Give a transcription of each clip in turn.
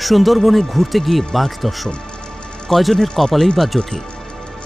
সুন্দরবনে ঘুরতে গিয়ে বাঘ দর্শন। কয়জনের কপালেই বা জোটে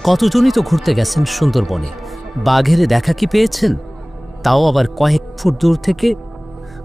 কতজনই তো ঘুরতে গেছেন সুন্দরবনে। বাঘের দেখা কি পেয়েছেন? তাও আবার কয়েক ফুট দূর থেকে।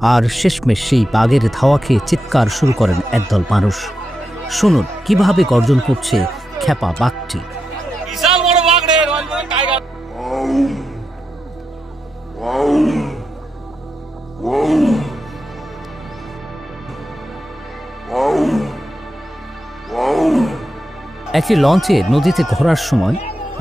আর শেষমেশ সেই বাঘের ধাওয়া খেয়ে চিৎকার শুরু করেন একদল মানুষ। শুনুন, কীভাবে গর্জন করছে খেপা বাঘটি। বাঘ একটি লঞ্চে নদীতে ঘোরার সময়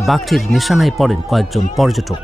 বাঘটির নিশানায় পড়েন কয়েকজন পর্যটক।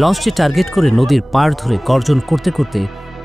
লঞ্চটি টার্গেট করে নদীর পাড় ধরে গর্জন করতে করতে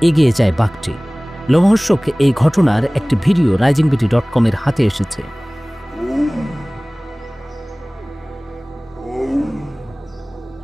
এগিয়ে যায় বাঘটি। লোমহর্ষক এই ঘটনার একটি ভিডিও রাইজিং বিটি ডট কমের হাতে এসেছে।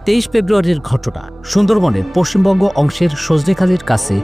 তেইশ ফেব্রুয়ারির ঘটনা, সুন্দরবনের পশ্চিমবঙ্গ অংশের সজনেখালির কাছে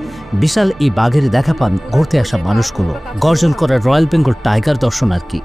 বিশাল এই বাঘের দেখা পান ঘুরতে আসা মানুষগুলো। গর্জন করা রয়্যাল বেঙ্গল টাইগার দর্শনার্থী।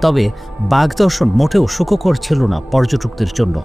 তবে বাঘ দর্শন মোটেও সুখকর ছিল না পর্যটকদের জন্য।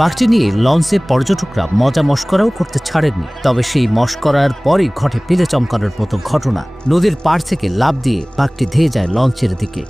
বাঘটি নিয়ে লঞ্চে পর্যটকরা মজা মস্করাও করতে ছাড়েননি, তবে সেই মস্করার পরই ঘটে পিলে চমকানোর মতো ঘটনা। নদীর পাড় থেকে লাভ দিয়ে বাঘটি ধেয়ে যায় লঞ্চের দিকে।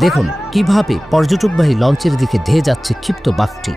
দেখুন, কীভাবে পর্যটকবাহী লঞ্চের দিকে ধেয়ে যাচ্ছে ক্ষিপ্ত বাঘটি।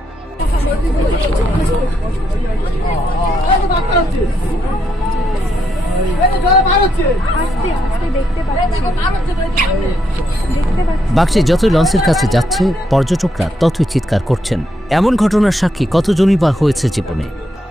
বাঘটি যতই লঞ্চের কাছে যাচ্ছে, পর্যটকরা ততই চিৎকার করছেন। এমন ঘটনার সাক্ষী কতজনই বা হয়েছে জীবনে?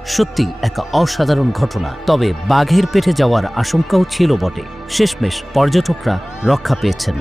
সত্যি এক অসাধারণ ঘটনা, তবে বাঘের পেটে যাওয়ার আশঙ্কাও ছিল বটে। শেষমেশ পর্যটকরা রক্ষা পেয়েছেন।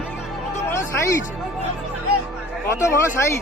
কত সাইজ?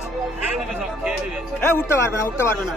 হ্যাঁ উঠতে পারবে না উঠতে পারবে না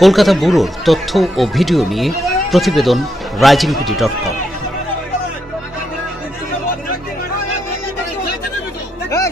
কলকাতা ব্যুরোর তথ্য ও ভিডিও নিয়ে প্রতিবেদন রাইজিং পিটি ডট কম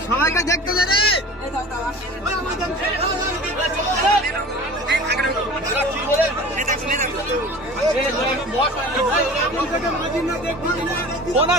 সবাইকে দেখতে দে রে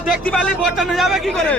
দেখতে পারলে নিয়ে যাবে কি করে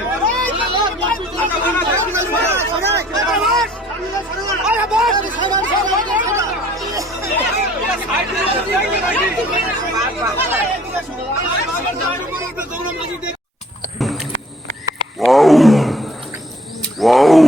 Wow!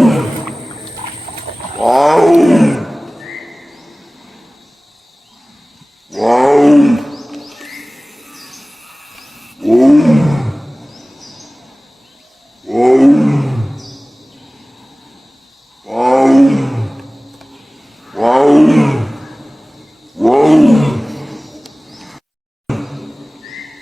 Wow!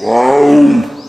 Wow.